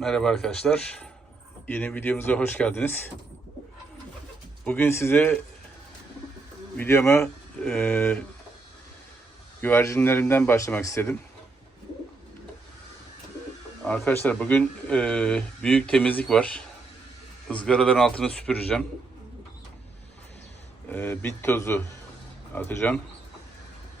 Merhaba arkadaşlar. Yeni videomuza hoş geldiniz. Bugün size videoma e, güvercinlerimden başlamak istedim. Arkadaşlar bugün e, büyük temizlik var. Izgaraların altını süpüreceğim. E, bit tozu atacağım.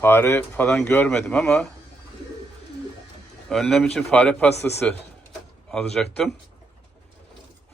Fare falan görmedim ama önlem için fare pastası alacaktım.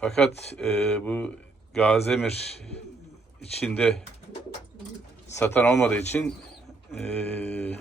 Fakat e, bu Gazemir içinde satan olmadığı için e,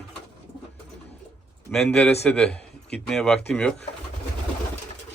Menderes'e de gitmeye vaktim yok.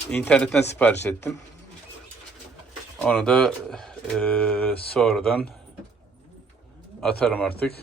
İnternetten sipariş ettim. Onu da e, sonradan atarım artık.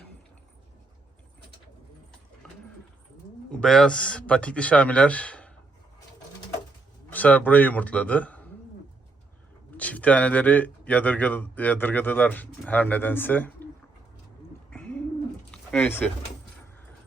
Bu beyaz patikli şamiler bu sefer burayı yumurtladı. Çift taneleri yadırgadı, yadırgadılar her nedense. Neyse.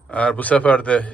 Eğer bu sefer de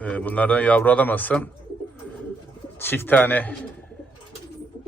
e, bunlardan yavru alamazsam çift tane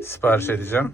sipariş edeceğim.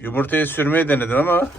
Yumurtayı sürmeyi denedim ama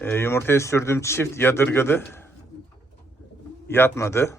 e, yumurtayı sürdüğüm çift yadırgadı. Yatmadı.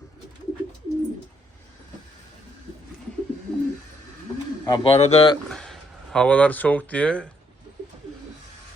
Ha, bu arada havalar soğuk diye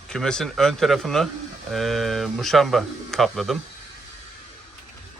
kümesin ön tarafını e, muşamba kapladım.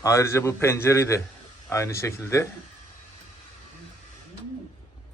Ayrıca bu pencereyi de aynı şekilde.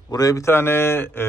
Buraya bir tane e,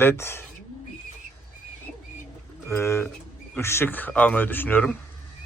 led e, ışık almayı düşünüyorum.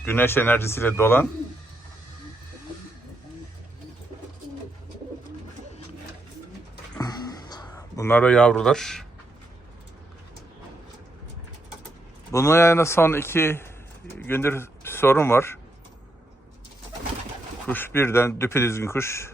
Güneş enerjisiyle dolan. Bunlar da yavrular. Bunun yani son iki gündür sorun var. Kuş birden düpedüzgün kuş.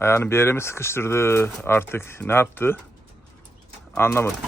Ayağını bir yere mi sıkıştırdı artık ne yaptı anlamadım.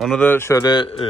Onu da şöyle e,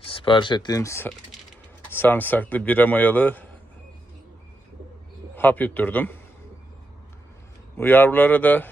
sipariş ettiğim sa- sarımsaklı bira mayalı hap yutturdum. Bu yavrulara da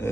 e,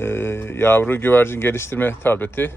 yavru güvercin geliştirme tableti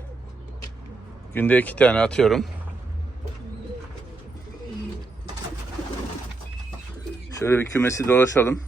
günde iki tane atıyorum. Şöyle bir kümesi dolaşalım.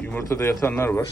Yumurtada yatanlar var.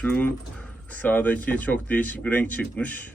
Şu sağdaki çok değişik bir renk çıkmış.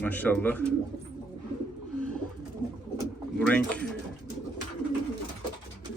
Maşallah. Bu renk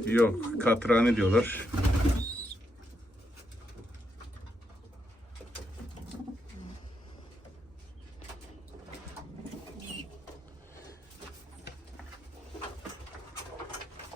yok. Katrani diyorlar.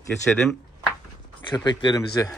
Geçelim köpeklerimize.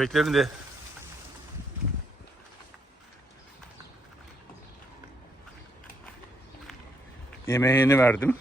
Köpeklerin de yemeğini verdim.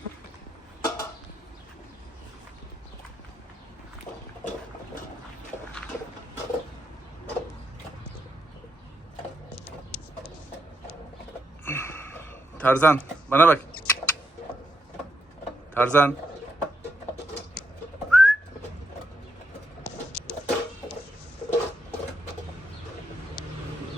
Tarzan bana bak. Tarzan.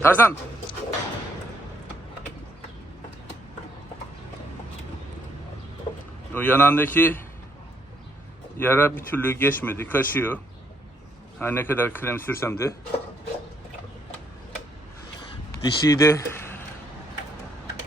Tarzan. O yanandaki yara bir türlü geçmedi. Kaşıyor. Her ne kadar krem sürsem de. Dişiyi de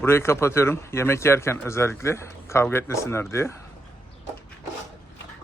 burayı kapatıyorum. Yemek yerken özellikle kavga etmesinler diye.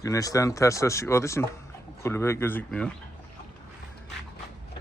Güneşten ters ışık olduğu için kulübe gözükmüyor.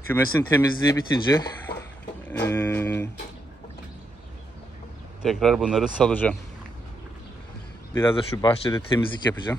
Kümesin temizliği bitince eee, tekrar bunları salacağım. Biraz da şu bahçede temizlik yapacağım.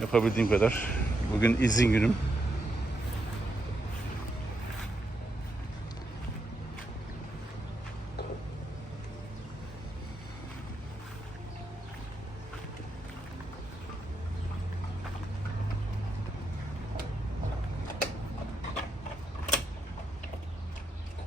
Yapabildiğim kadar. Bugün izin günüm.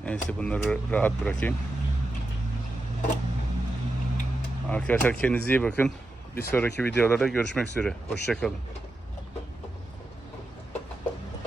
Neyse bunları rahat bırakayım. Arkadaşlar kendinize iyi bakın. Bir sonraki videolarda görüşmek üzere. Hoşçakalın.